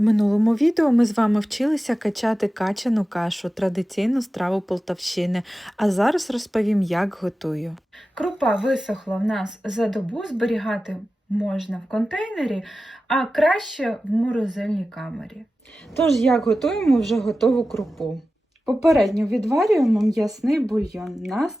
В минулому відео ми з вами вчилися качати качану кашу, традиційну страву Полтавщини, а зараз розповім, як готую. Крупа висохла в нас за добу, зберігати можна в контейнері, а краще в морозильній камері. Тож, як готуємо вже готову крупу. Попередньо відварюємо м'ясний бульйон, у нас.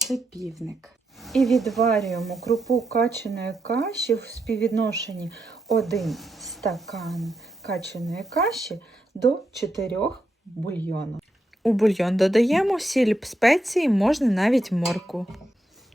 І відварюємо крупу качаної каші в співвідношенні 1 стакан качаної каші до 4 бульйону. У бульйон додаємо сіль спеції, можна навіть морку.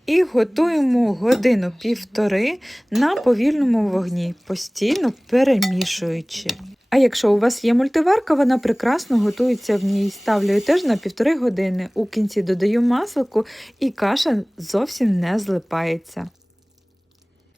І готуємо годину півтори на повільному вогні, постійно перемішуючи. А якщо у вас є мультиварка, вона прекрасно готується в ній. Ставлю її теж на півтори години. У кінці додаю маслику і каша зовсім не злипається.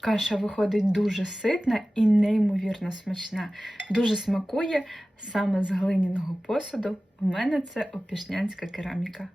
Каша виходить дуже ситна і неймовірно смачна. Дуже смакує саме з глиняного посуду. У мене це опішнянська кераміка.